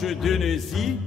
Denesy,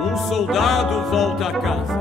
um soldado volta a casa.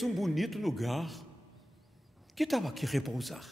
Eis um bonito lugar. Que tal aqui repousar?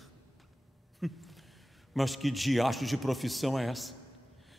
Mas que diacho de profissão é essa?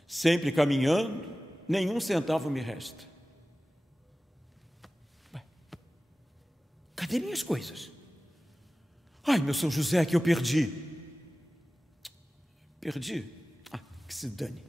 Sempre caminhando, nenhum centavo me resta. Cadê minhas coisas? Ai, meu São José, que eu perdi. Perdi? Ah, que se dane.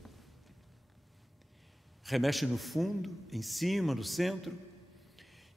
Remexe no fundo, em cima, no centro.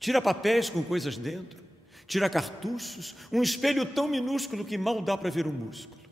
Tira papéis com coisas dentro. Tira cartuchos. Um espelho tão minúsculo que mal dá para ver o músculo.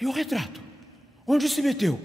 E o retrato? Onde se meteu?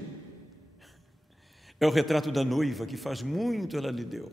É o retrato da noiva que faz muito ela lhe deu.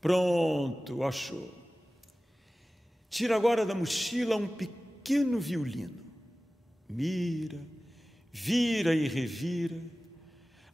Pronto, achou. Tira agora da mochila um pequeno violino. Mira, vira e revira,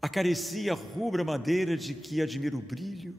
acaricia a rubra madeira de que admira o brilho,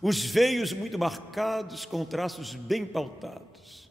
os veios muito marcados com traços bem pautados,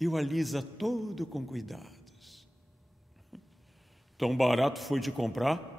e o alisa todo com cuidados. Tão barato foi de comprar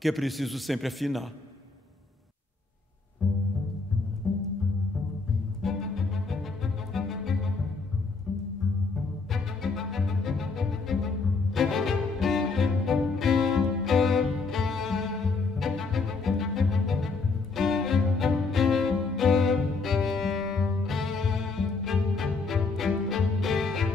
que é preciso sempre afinar.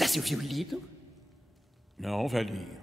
Dá seu violino? Não, velhinho.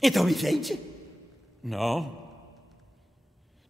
Então me vende? Não.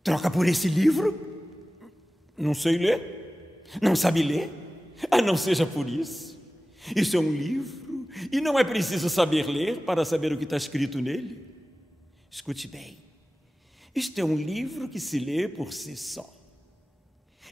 Troca por esse livro? Não sei ler. Não sabe ler? Ah, não seja por isso. Isso é um livro e não é preciso saber ler para saber o que está escrito nele. Escute bem. Isto é um livro que se lê por si só.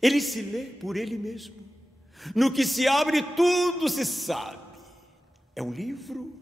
Ele se lê por ele mesmo. No que se abre, tudo se sabe. É um livro,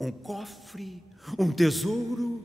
um cofre, um tesouro.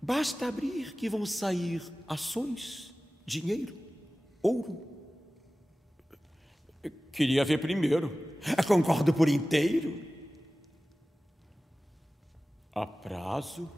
Basta abrir que vão sair ações, dinheiro, ouro. Queria ver primeiro. Concordo por inteiro. A prazo,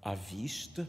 à vista,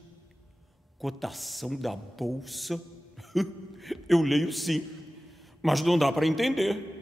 cotação da bolsa. Eu leio sim, mas não dá para entender.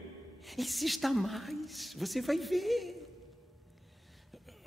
Insista mais, você vai ver.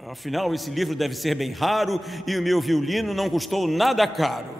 Afinal, esse livro deve ser bem raro e o meu violino não custou nada caro.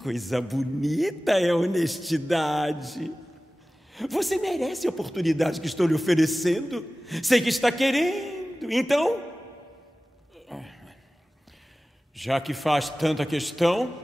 Coisa bonita é honestidade. Você merece a oportunidade que estou lhe oferecendo. Sei que está querendo. Então. Já que faz tanta questão,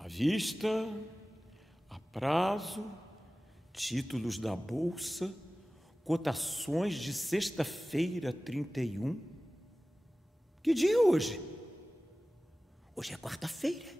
à vista, a prazo, títulos da Bolsa, cotações de sexta-feira 31. Que dia é hoje? Hoje é quarta-feira.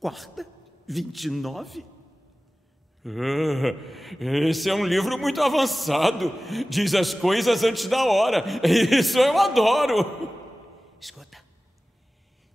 Quarta, 29. Ah, esse é um livro muito avançado. Diz as coisas antes da hora. Isso eu adoro. Escuta,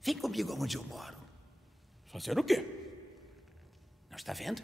vem comigo onde eu moro. Fazer o quê? Não está vendo?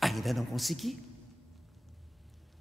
Ainda não consegui.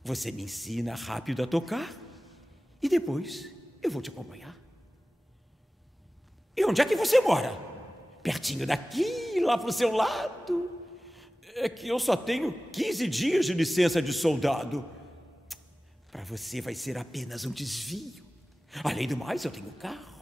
Você me ensina rápido a tocar e depois eu vou te acompanhar. E onde é que você mora? Pertinho daqui, lá para o seu lado? É que eu só tenho 15 dias de licença de soldado. Para você vai ser apenas um desvio. Além do mais, eu tenho carro.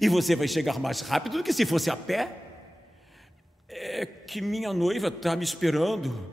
E você vai chegar mais rápido do que se fosse a pé. É que minha noiva está me esperando.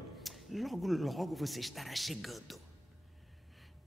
Logo, logo você estará chegando.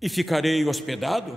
E ficarei hospedado?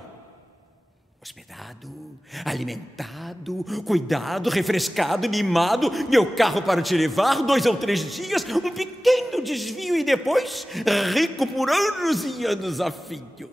Hospedado, alimentado, cuidado, refrescado, mimado, meu carro para te levar, dois ou três dias, um pequeno desvio e depois rico por anos e anos a fio.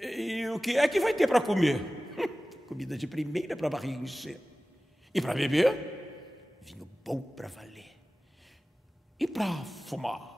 E o que é que vai ter para comer? Comida de primeira para barriga encher. E para beber? Vinho bom para valer. E para fumar?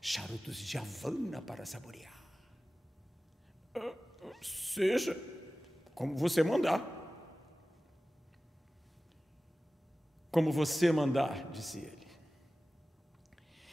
Charutos de Havana para saborear. Seja como você mandar. Como você mandar, disse ele.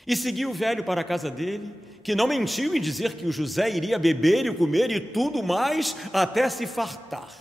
E seguiu o velho para a casa dele, que não mentiu em dizer que o José iria beber e comer e tudo mais até se fartar.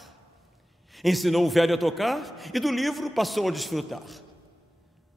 Ensinou o velho a tocar e do livro passou a desfrutar.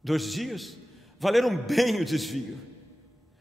Dois dias valeram bem o desvio,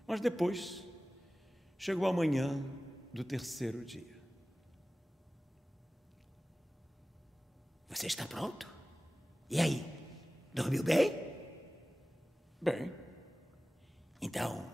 mas depois chegou a manhã do terceiro dia. Você está pronto? E aí? Dormiu bem? Bem. Então,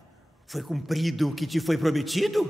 foi cumprido o que te foi prometido?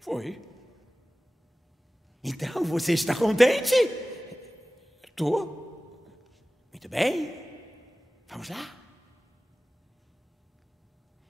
Foi. Então, você está contente? Estou. Muito bem. Vamos lá.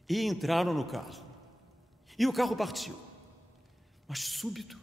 E entraram no carro. E o carro partiu. Mas súbito,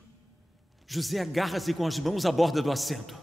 José agarra-se com as mãos à borda do assento.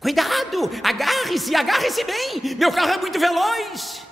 Cuidado! Agarre-se, agarre-se bem! Meu carro é muito veloz!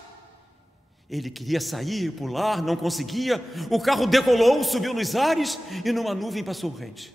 Ele queria sair, pular, não conseguia. O carro decolou, subiu nos ares e numa nuvem passou rente.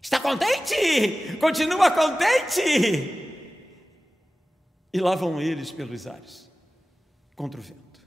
Está contente? Continua contente? E lá vão eles pelos ares, contra o vento.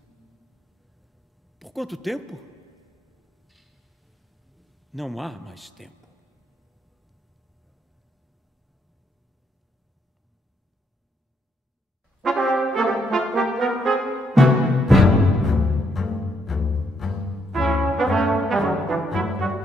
Por quanto tempo? Não há mais tempo.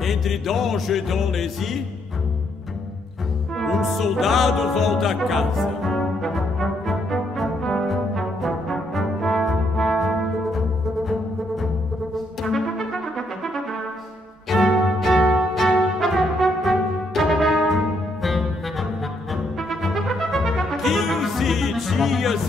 Entre Donge e Donlesi, um soldado volta a casa.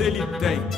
Ele tem.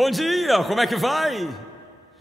Bom dia, como é que vai?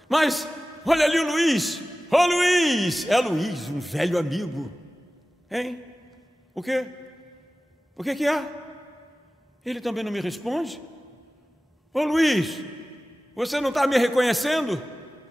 Mas olha ali o Luiz. Ô oh, Luiz! É Luiz, um velho amigo. Hein? O quê? O que que há? Ele também não me responde? Ô oh, Luiz, você não está me reconhecendo?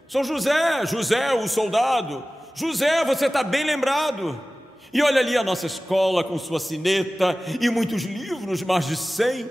Sou José, José, o soldado. José, você está bem lembrado. E olha ali a nossa escola com sua sineta e muitos livros, mais de cem.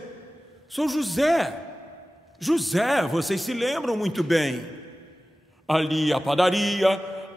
Sou José. José, vocês se lembram muito bem. Ali a padaria,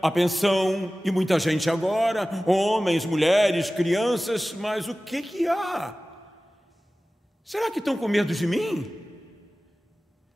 a pensão e muita gente agora, homens, mulheres, crianças, mas o que que há? Será que estão com medo de mim?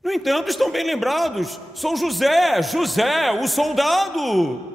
No entanto, estão bem lembrados. Sou José, José, o soldado.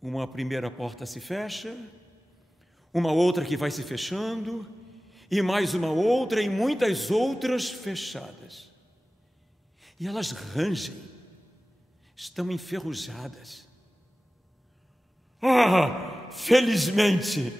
Uma primeira porta se fecha, uma outra que vai se fechando, e mais uma outra, e muitas outras fechadas. E elas rangem, estão enferrujadas. Ah, felizmente!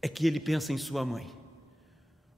É que ele pensa em sua mãe.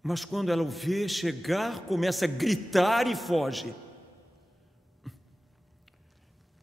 Mas quando ela o vê chegar, começa a gritar e foge.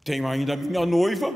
Tenho ainda minha noiva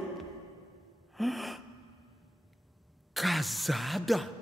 Casada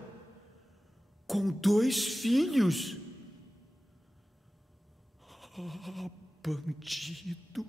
com dois filhos. Oh, bandido,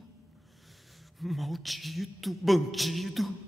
maldito bandido.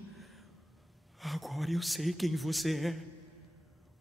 Agora eu sei quem você é.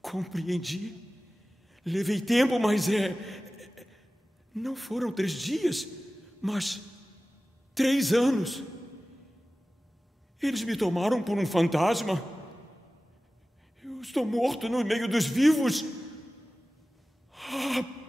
Compreendi. Levei tempo, mas é. Não foram três dias, mas três anos. Eles me tomaram por um fantasma. Eu estou morto no meio dos vivos.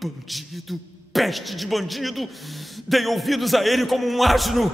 Bandido, peste de bandido! Dei ouvidos a ele como um asno.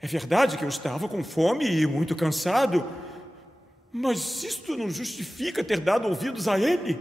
É verdade que eu estava com fome e muito cansado, mas isto não justifica ter dado ouvidos a ele.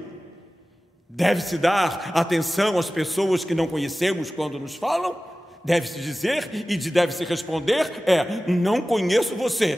Deve-se dar atenção às pessoas que não conhecemos quando nos falam? deve-se dizer e deve-se responder é: Não conheço você.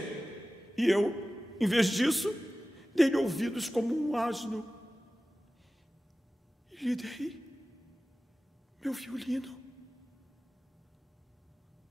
E eu, em vez disso, dei-lhe ouvidos como um asno. Lhe dei meu violino.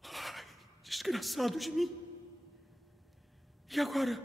Ai, desgraçado de mim. E agora?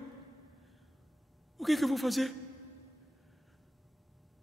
O que, é que eu vou fazer?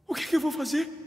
O que, é que eu vou fazer?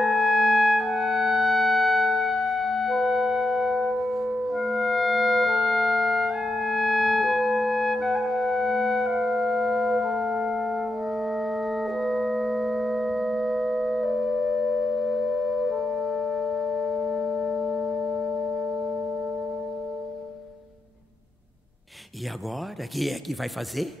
E agora, quem é que vai fazer?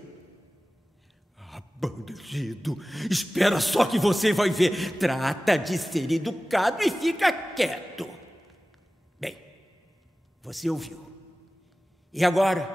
Bandido, espera só que você vai ver. Trata de ser educado e fica quieto. Bem, você ouviu. E agora,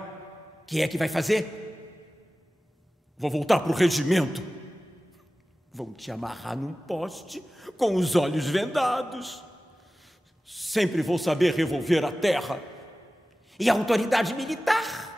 quem é que vai fazer? Vou voltar para o regimento. Vão te amarrar num poste com os olhos vendados. Sempre vou saber revolver a terra. E a autoridade militar?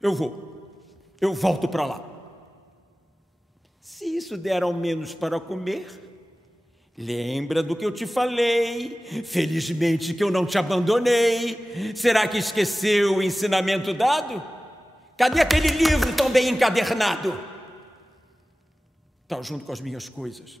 Eu vou. Eu volto para lá. Se isso der ao menos para comer, lembra do que eu te falei. Felizmente que eu não te abandonei. Será que esqueceu o ensinamento dado? Cadê aquele livro tão bem encadernado? Está junto com as minhas coisas.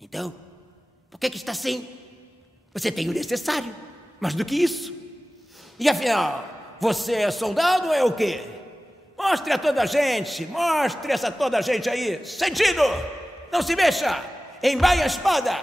Então, por que, que está sem? Você tem o necessário, mas do que isso? E afinal, você é soldado ou é o quê? Mostre a toda a gente, mostre essa toda a gente aí. Sentido! Não se mexa! Embaia a espada!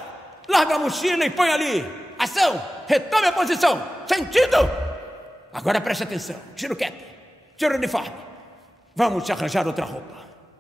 Larga a mochila e põe ali! Ação! Retome a posição! Sentido! Agora preste atenção, tira o cap. Tira o uniforme. Vamos te arranjar outra roupa.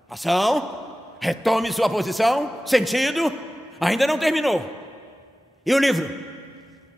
Ação. Retome sua posição. Sentido. Ainda não terminou. E o livro?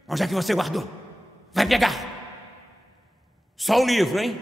Onde é que você guardou? Vai pegar. Só o livro, hein?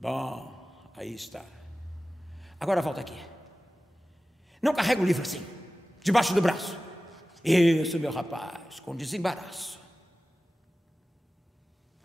Bom, aí está. Agora volta aqui. Não carrega o livro assim, debaixo do braço. Isso, meu rapaz, com desembaraço.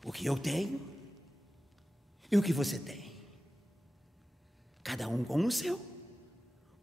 O que eu tenho e o que você tem? Cada um com o seu,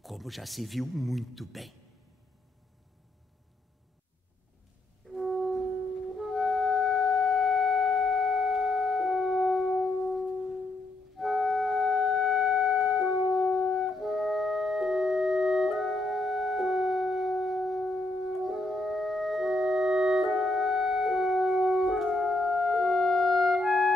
como já se viu muito bem.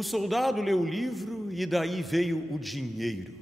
O soldado leu o livro e daí veio o dinheiro.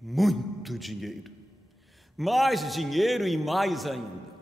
Muito dinheiro. Mais dinheiro e mais ainda.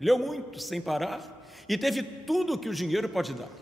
Leu muito, sem parar, e teve tudo o que o dinheiro pode dar.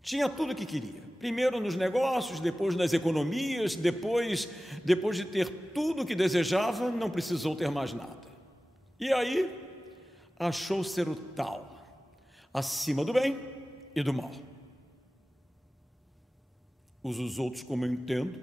Tinha tudo o que queria. Primeiro nos negócios, depois nas economias, depois, depois de ter tudo o que desejava, não precisou ter mais nada. E aí achou ser o tal, acima do bem e do mal os outros como eu entendo.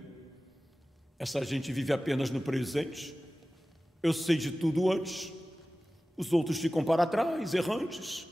Essa gente vive apenas no presente. Eu sei de tudo antes. Os outros ficam para trás, errantes.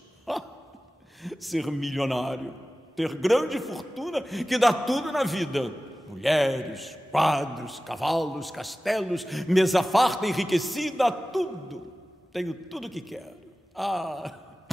Ser milionário, ter grande fortuna que dá tudo na vida: mulheres, quadros, cavalos, castelos, mesa farta, enriquecida, tudo. Tenho tudo que quero. Ah,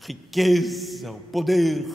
riqueza, o poder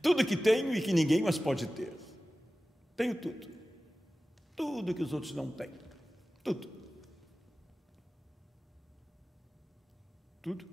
tudo que tenho e que ninguém mais pode ter. Tenho tudo. Tudo que os outros não têm. Tudo. Tudo.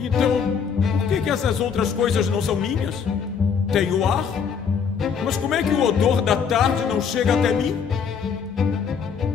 Então, por que, que essas outras coisas não são minhas? Tenho ar, mas como é que o odor da tarde não chega até mim?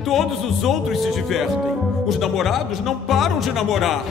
Todos os outros se divertem. Os namorados não param de namorar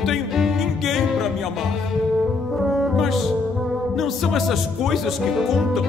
não tenho ninguém para me amar. Mas não são essas coisas que contam.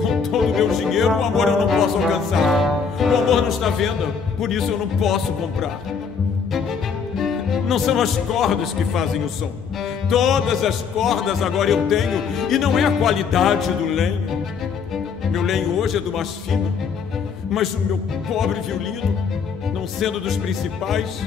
Com todo o meu dinheiro, o amor eu não posso alcançar. O amor não está à venda, por isso eu não posso comprar. Não são as cordas que fazem o som. Todas as cordas agora eu tenho, e não é a qualidade do lenho. Meu lenho hoje é do mais fino, mas o meu pobre violino, não sendo dos principais,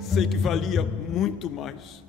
sei que valia muito mais.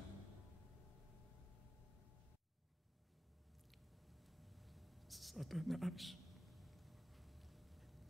Satanás,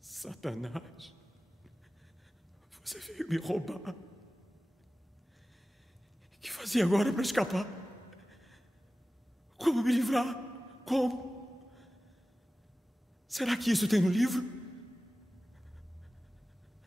Satanás, você veio me roubar. O que fazia agora para escapar? Como me livrar? Como? Será que isso tem no livro?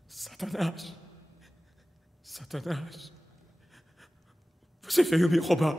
Satanás, Satanás, você veio me roubar.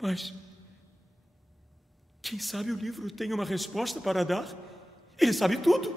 Mas, quem sabe o livro tem uma resposta para dar? Ele sabe tudo.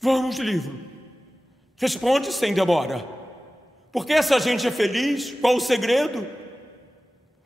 Vamos, livro. Responde sem demora. Por que essa gente é feliz? Qual o segredo?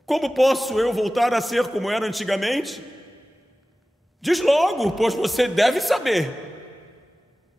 Como posso eu voltar a ser como era antigamente? Diz logo, pois você deve saber.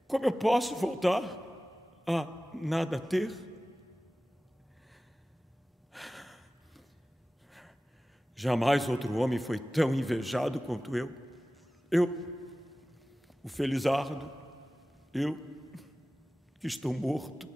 Como eu posso voltar a nada ter? Jamais outro homem foi tão invejado quanto eu. Eu, o Felizardo, eu, que estou morto,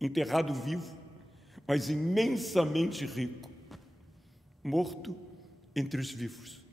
enterrado vivo, mas imensamente rico, morto entre os vivos.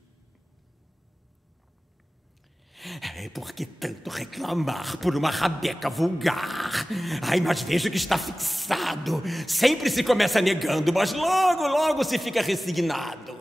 É por que tanto reclamar por uma rabeca vulgar? Ai, mas vejo que está fixado. Sempre se começa negando, mas logo, logo se fica resignado.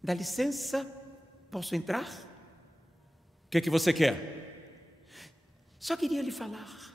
Dá licença, posso entrar? O que, é que você quer? Só queria lhe falar.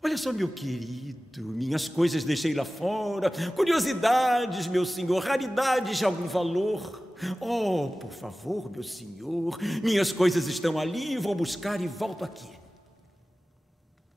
Olha só, meu querido, minhas coisas deixei lá fora, curiosidades, meu senhor, raridades de algum valor. Oh, por favor, meu senhor, minhas coisas estão ali, vou buscar e volto aqui.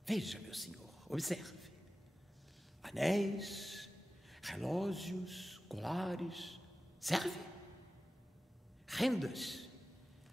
Veja, meu senhor, observe: anéis, relógios, colares, serve? Rendas,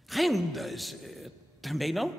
rendas, eh, também não?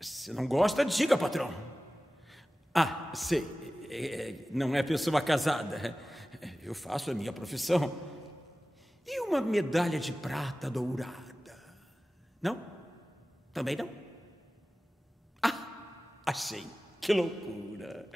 Se não gosta, diga, patrão. Ah, sei, eh, não é pessoa casada. Eu faço a minha profissão. E uma medalha de prata dourada? Não? Também não? Ah, achei. Que loucura!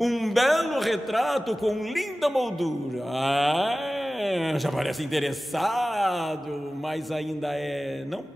Um belo retrato com linda moldura. Ah, já parece interessado, mas ainda é. Não?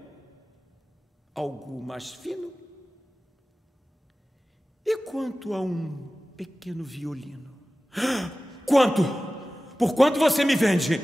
Algo mais fino? E quanto a um pequeno violino? Quanto? Por quanto você me vende?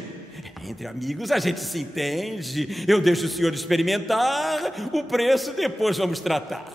Entre amigos a gente se entende. Eu deixo o senhor experimentar, o preço depois vamos tratar.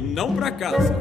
Não para casa.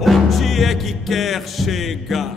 Onde é que quer chegar?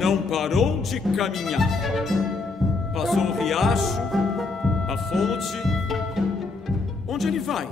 Não parou de caminhar. Passou o riacho, a fonte. Onde ele vai?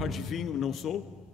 Adivinho, não sou?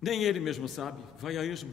Nem ele mesmo sabe, vai a esmo.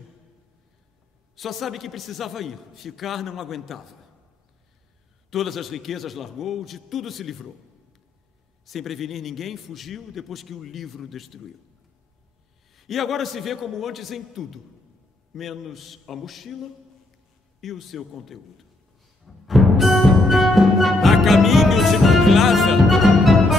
Só sabe que precisava ir, ficar não aguentava. Todas as riquezas largou, de tudo se livrou. Sem prevenir ninguém, fugiu depois que o livro destruiu. E agora se vê como antes em tudo, menos a mochila e o seu conteúdo. A caminho de Monclasa,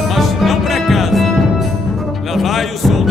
mas não para casa.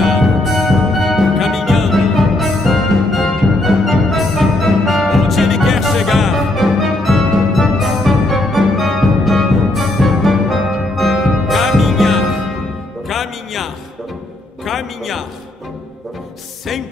caminhar,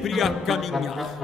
sempre a caminhar.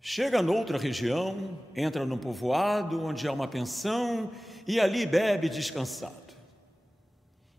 Chega noutra região, entra num povoado onde há uma pensão e ali bebe descansado.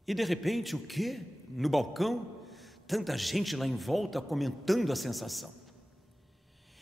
E de repente, o quê? No balcão, tanta gente lá em volta comentando a sensação.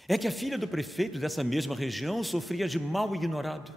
É que a filha do prefeito dessa mesma região sofria de mal ignorado.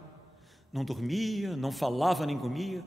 Não dormia, não falava nem comia.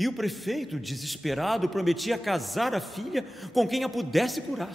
E o prefeito, desesperado, prometia casar a filha com quem a pudesse curar.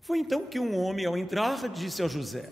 Foi então que um homem, ao entrar, disse ao José: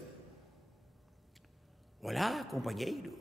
Olá, companheiro.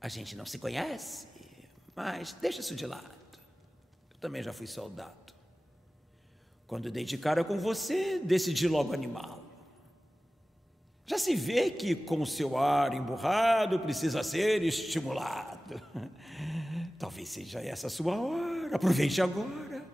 A gente não se conhece, mas deixa isso de lado. Eu também já fui soldado. Quando dei de cara com você, decidi logo animá-lo. Já se vê que, com seu ar emburrado, precisa ser estimulado. Talvez seja essa a sua hora. Aproveite agora.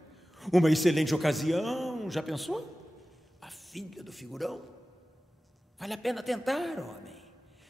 Uma excelente ocasião. Já pensou? A filha do figurão. Vale a pena tentar, homem.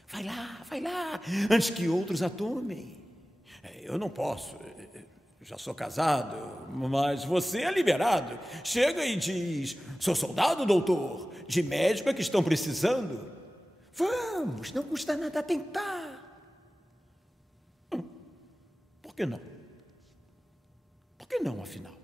Vai lá, vai lá, antes que outros a tomem. É, eu não posso, já sou casado, mas você é liberado. Chega e diz: sou soldado, doutor, de médico é que estão precisando. Vamos, não custa nada tentar. Hum, por que não? Por que não, afinal?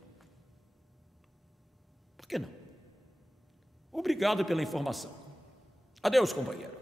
Por que não? Obrigado pela informação. Adeus, companheiro.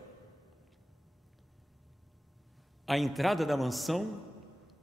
À entrada da mansão,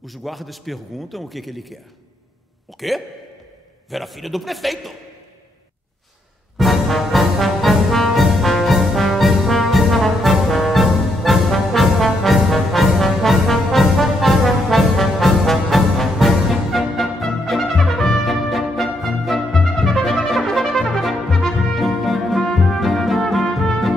os guardas perguntam o que, que ele quer. O quê? Ver a filha do prefeito.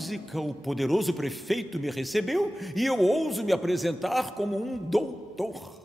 Música, o poderoso prefeito me recebeu e eu ouso me apresentar como um doutor.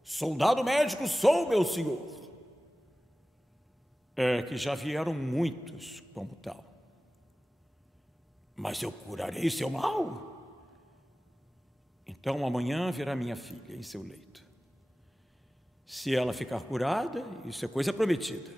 Soldado médico sou, meu senhor. É que já vieram muitos como tal. Mas eu curarei seu mal. Então amanhã verá minha filha em seu leito. Se ela ficar curada, isso é coisa prometida.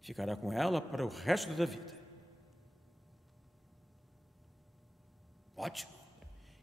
Ficará com ela para o resto da vida. Ótimo.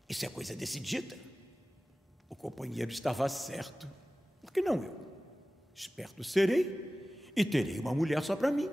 Isso é coisa decidida. O companheiro estava certo. Por que não eu? Esperto serei e terei uma mulher só para mim.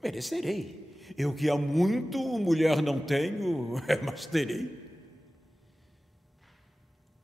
Merecerei. Eu que há muito mulher não tenho, mas terei.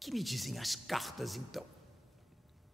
Que me dizem as cartas então?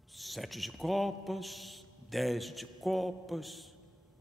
Sete de copas, dez de copas,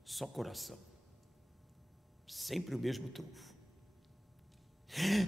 só coração. Sempre o mesmo trunfo.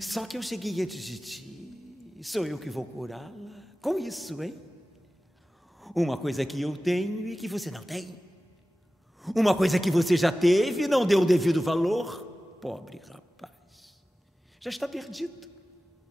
Só que eu cheguei antes de ti, sou eu que vou curá-la. Com isso, hein? Uma coisa que eu tenho e que você não tem. Uma coisa que você já teve e não deu o devido valor. Pobre rapaz, já está perdido.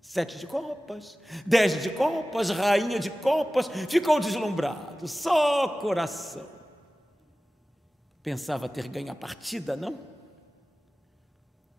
Sete de copas, dez de copas, rainha de copas, ficou deslumbrado, só coração. Pensava ter ganho a partida, não?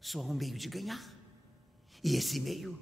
Só um meio de ganhar. E esse meio,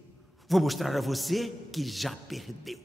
vou mostrar a você que já perdeu.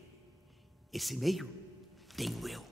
Esse meio tenho eu.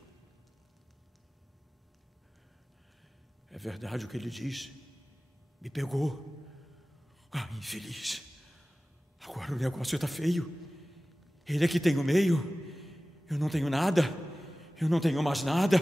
É verdade o que ele diz. Me pegou. Ah, infeliz. Agora o negócio está feio. Ele é que tem o meio. Eu não tenho nada. Eu não tenho mais nada.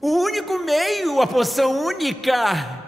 O único meio, a poção única.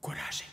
Coragem.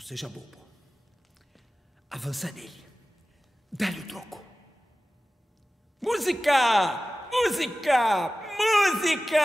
Não seja bobo. Avança nele. Dá-lhe o troco. Música! Música! Música!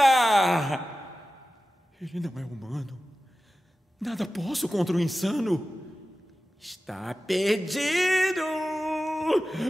Ele não é humano. Nada posso contra o insano. Está perdido!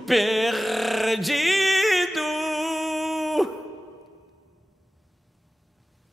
Perdido!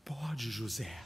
Pode, José.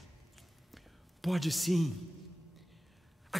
Pode sim.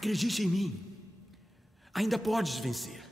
Acredite em mim. Ainda podes vencer.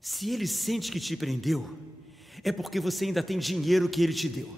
Se ele sente que te prendeu, é porque você ainda tem dinheiro que ele te deu.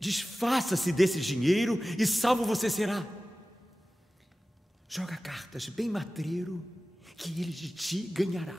Desfaça-se desse dinheiro e salvo você será. Joga cartas bem matreiro que ele de ti ganhará.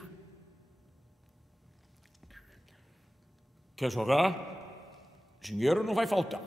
Quer jogar? Dinheiro não vai faltar.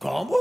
Como?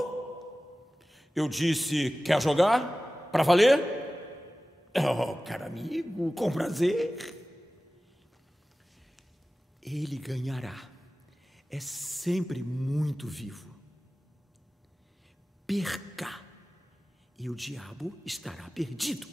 Eu disse, quer jogar? Para valer? Oh, caro amigo, com prazer. Ele ganhará. É sempre muito vivo. Perca, e o diabo estará perdido.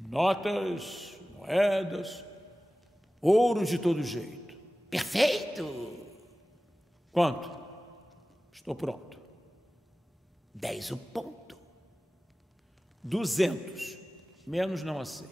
Notas, moedas, ouro de todo jeito. Perfeito! Quanto? Estou pronto. Dez o ponto. Duzentos. Menos não aceito.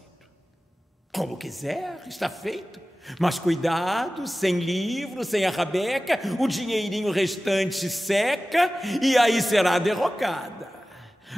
Como quiser, está feito. Mas cuidado, sem livro, sem a rabeca, o dinheirinho restante seca e aí será derrocada.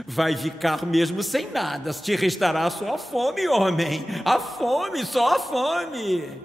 Vai ficar mesmo sem nada, te restará só a fome, homem. A fome, só a fome.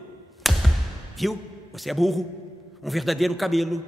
Viu? Você é burro, um verdadeiro cabelo.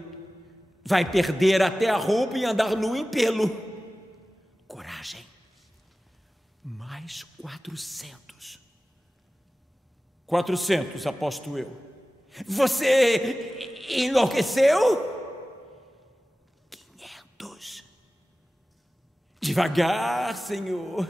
Vai perder até a roupa e andar nu em pelo. Coragem. Mais quatrocentos. Quatrocentos, aposto eu. Você enlouqueceu? Quinhentos. Devagar, senhor.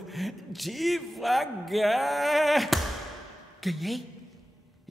Devagar. Ganhei?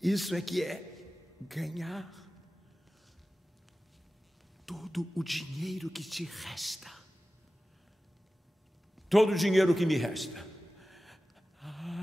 Isso é que é ganhar. Todo o dinheiro que te resta. Todo o dinheiro que me resta.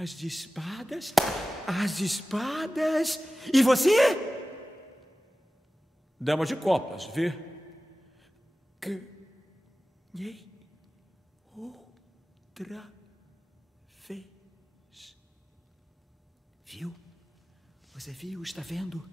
As de espadas, as espadas. E você? Dama de copas, vê? Ganhei outra vez. Viu? Você viu? Está vendo?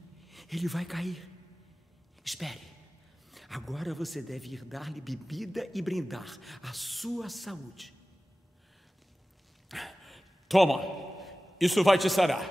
Ele vai cair. Espere. Agora você deve ir dar-lhe bebida e brindar a sua saúde. Toma, isso vai te sarar.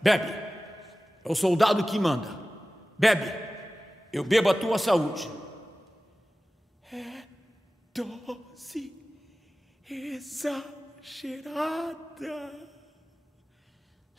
Bebe. É o soldado que manda. Bebe. Eu bebo a tua saúde. É dose exagerada.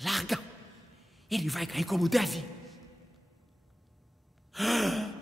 Larga. Ele vai cair como deve. Ai.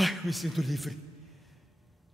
Ai, eu me sinto livre.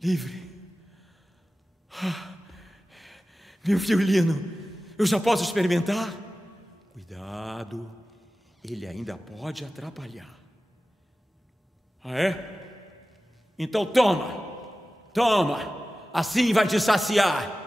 Livre. Ah, meu violino, eu já posso experimentar? Cuidado, ele ainda pode atrapalhar. Ah, é? Então toma, toma, assim vai te saciar.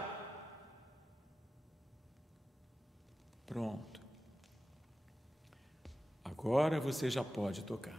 Pronto. Agora você já pode tocar.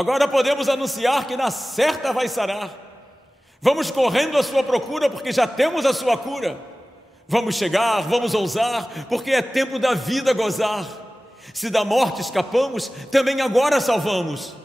Agora podemos anunciar que na certa vai sarar. Vamos correndo à sua procura, porque já temos a sua cura. Vamos chegar, vamos ousar, porque é tempo da vida gozar. Se da morte escapamos, também agora salvamos.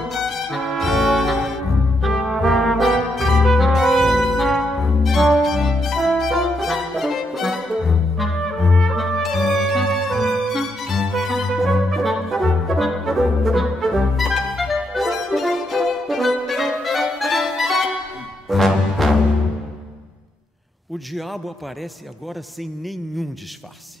Aparece agora sem nenhum disfarce.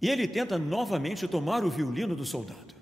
E ele tenta novamente tomar o violino do soldado.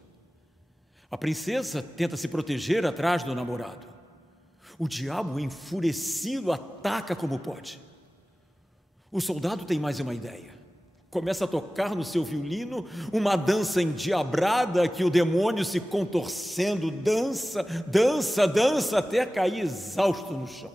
A princesa tenta se proteger atrás do namorado. O diabo, enfurecido, ataca como pode. O soldado tem mais uma ideia. Começa a tocar no seu violino uma dança endiabrada que o demônio se contorcendo dança, dança, dança até cair exausto no chão.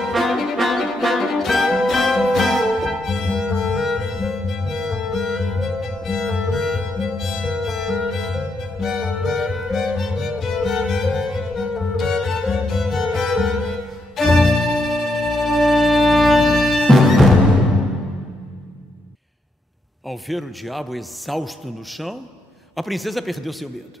O diabo exausto no chão, a princesa perdeu seu medo.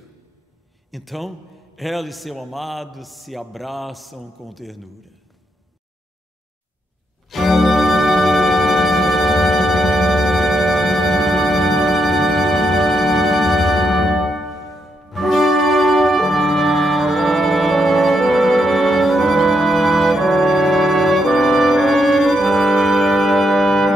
Então, ela e seu amado se abraçam com ternura.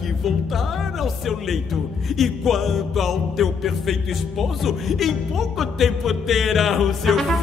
Que voltar ao seu leito. E quanto ao teu perfeito esposo, em pouco tempo terá o seu fim.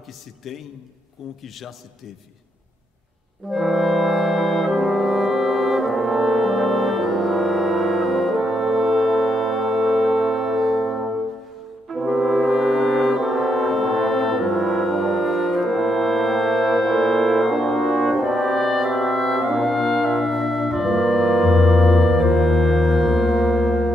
O que se tem com o que já se teve.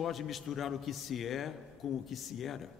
Pode misturar o que se é com o que se era.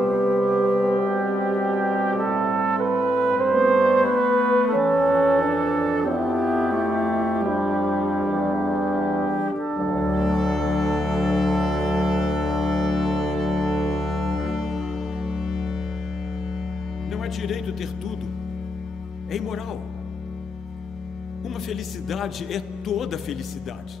Felicidade é toda felicidade.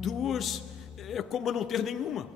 Duas é como não ter nenhuma.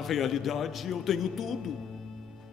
Na realidade, eu tenho tudo.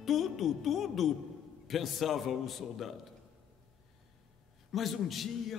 Tudo, tudo, pensava o soldado. Mas um dia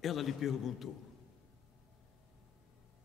ela lhe perguntou: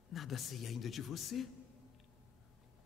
Nada sei ainda de você.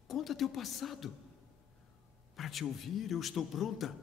Conta teu passado. Para te ouvir, eu estou pronta.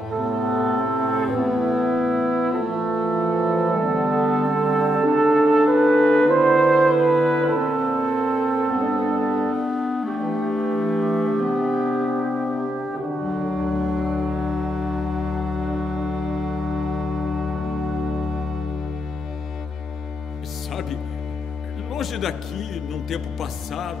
Passado,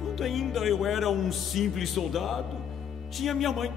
quando ainda eu era um simples soldado, tinha minha mãe,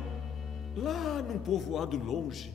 lá num povoado longe,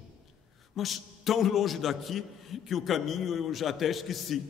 mas tão longe daqui que o caminho eu já até esqueci.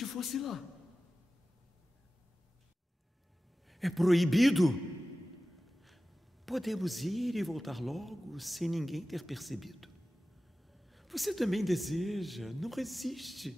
Gente fosse lá? É proibido. Podemos ir e voltar logo sem ninguém ter percebido. Você também deseja, não resiste.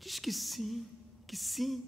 Diz que sim, que sim,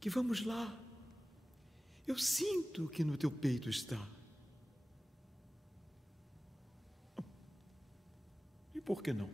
que vamos lá. Eu sinto que no teu peito está. E por que não?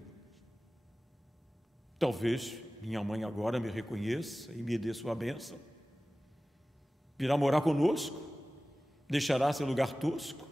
Talvez minha mãe agora me reconheça e me dê sua bênção. Virá morar conosco, deixará seu lugar tosco.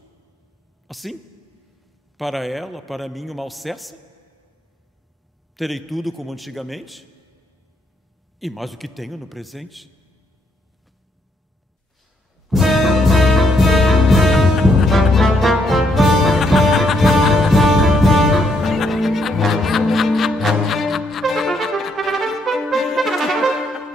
Assim, para ela, para mim, o mal cessa. Terei tudo como antigamente e mais do que tenho no presente.